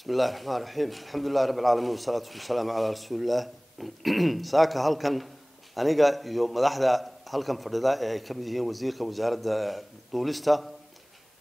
bismi illahi raxmaan raxiim alxamdu lilahi rabbi alcaalamiin wasalaatu wasalaamu calaa rasuulillaah saaka halkan aniga iyo madaxda halkan fadhida ee ay ka mid yihiin wasiirka wasaaradda duulista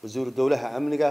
wasiiru dowlaha amniga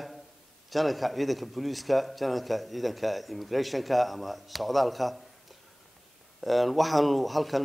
janalka ciidanka booliiska janalka ciidanka immigrationka ama socdaalka. Waxaanu halkan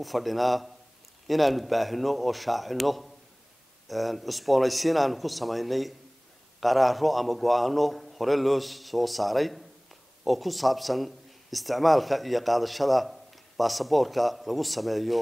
u fadhinaa inaanu baahino oo shaacino. Cusboonaysiin aanu ku samaynay qaraaro ama go'aano hore loo soo saaray oo ku saabsan isticmaalka iyo qaadashada baasaboorka lagu sameeyo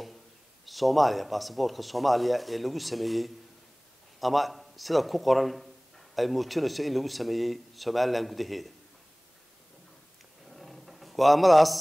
soomaaliya baasaboorka soomaaliya ee lagu sameeyey ama sida ku qoran ay muujinayso in lagu sameeyey somalilan gudaheeda. Go'aamadaas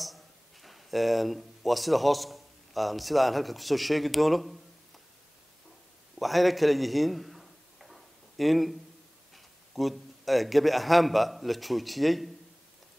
waa sida hoos sida aan halkan ku soo sheegi doono. Waxayna kale yihiin in guud gebi ahaanba la joojiyey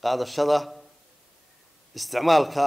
qaadashada isticmaalka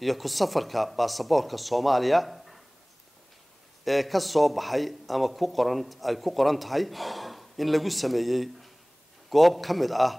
iyo ku safarka baasaboorka soomaaliya ee ka soo baxay ama ku qoran ay ku qoran tahay in lagu sameeyey goob ka mid ah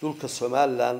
dhulka somalilan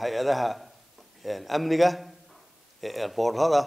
hay'adaha amniga ee eerboorhada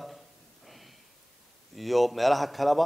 iyo meelaha kaleba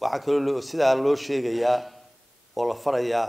waxaa kaloo sidaa loo sheegayaa oo la farayaa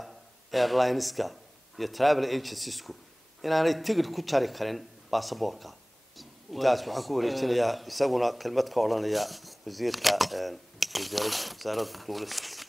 airlineska iyo travel agenciesku inaanay tigid ku jari karin baasaboorka. Intaas waxaan ku wareejinayaa isaguna kelmad ka odhanaya wasiirka wasaaradda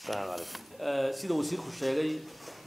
calaykum sida wasiirku sheegay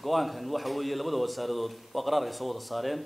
go-aankan waxa weeye labada wasaaradood waa qaraar ay soo wada saareen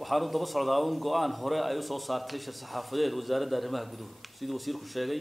waxaanu daba socdaa un go-aan hore ay usoo saartay shir saxaafadeed wasaaradda arrimaha guduhu sidii wasiirku sheegay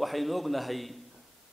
waxaynu ognahay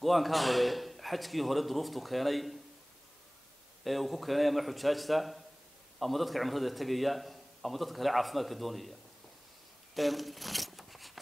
go-aankaa hore xajkii hore duruuftu keenay ee uu ku keenay ama xujaajta ama dadka cimrada tegaya ama dadka kale caafimaadka doonaya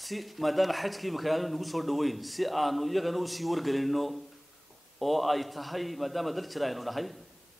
si maadaama xajkii imika aanu nagu soo dhaweyn si aanu iyagana u sii wargelino oo ay tahay maadaama dal jira aynu nahay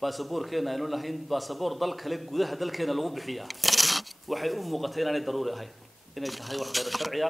baasaboorkeena aynu nahayn baasaboor dal kale gudaha dalkeena lagu bixiyaa waxay u muuqatay inaanay daruuri ahayn inay tahay wax khayr sharciya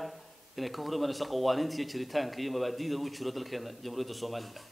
inay ka hor imanayso qawaaniinta iyo jiritaanka iyo mabaadi'da uu jiro dalkeena jamhuuriyadda somalilan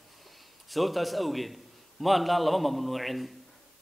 sababtaas awgeed maannaan lama mamnuucin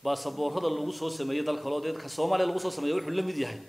baasaboorrada lagu soo sameeyey dal kaloo dee ka soomaaliya lagu soo sameeya wuxuu la mid yahay.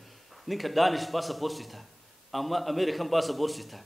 Ninka danish passport sita ama american passport sita.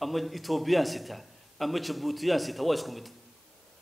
Ama ethiopian sita. Ama jabuutiyan sita. Waa isku mid.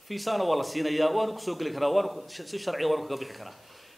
Fiisana waa la siinayaa waanu ku soo geli karaa waanu si sharciya waanu kaga bixi karaa.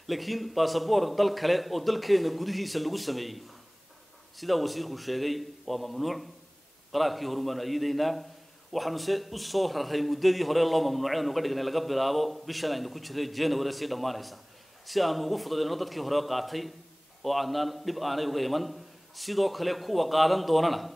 Laakiin baasaboor dal kale oo dalkeena gudihiisa lagu sameeyey sidaa wasiirku sheegay waa mamnuuc. Qaraarkii horu baanu waxaanu se u soo raray muddadii hore loo mamnuucay aanu uga dhignay laga bilaabo bishan aynu ku jiray january sii dhammaanaysa. Si aanu ugu fududayno dadkii hore qaatay oo aanaan dhib aanay uga iman sidoo kale kuwa qaadan doonana.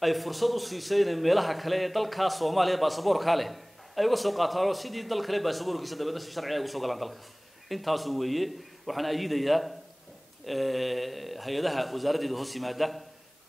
Ay fursad u siisay inay meelaha kale ee dalkaa soomaaliya baasaboorkaa leh. Ay uga soo qaataanoo sidii dal kale baasaboorkiisa dabeedna si sharci ay ugu soo galaan dalka. Intaasu weeye waxaan ayidayaa hay'adaha wasaaraddeeda hoos yimaada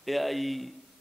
ee ay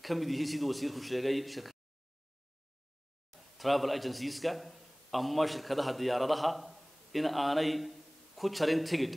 ka mid yihiin sidii wasiirku sheegay travel agencieska ama shirkadaha diyaaradaha in aanay ku jarin tigid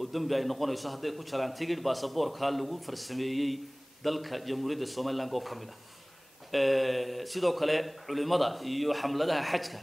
oo dembi ay noqonayso hadday ku jaraan tigid baasaboorka lagu farsameeyey dalka jamhuuriyadda somaliland goob ka mid ah. Sidoo kale culimada iyo xamladaha xajka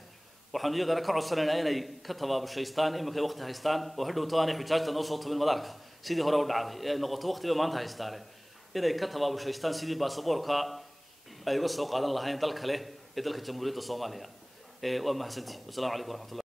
waxaanu iyagana ka codsanaynaa inay ka tabaabushaystaan iminkay waqti haystaan oo hadhowto aanay xujaajta noo soo tabin madaarka sidii hore u dhacday ee noqoto waqtiba maanta haystaane. Inay ka tabaabushaystaan sidii baasaboorka ay uga soo qaadan lahayn dal kale ee dalka jamhuuriyadda soomaaliya. Waa mahadsantihi wasalaamu calaykum waraxmatullah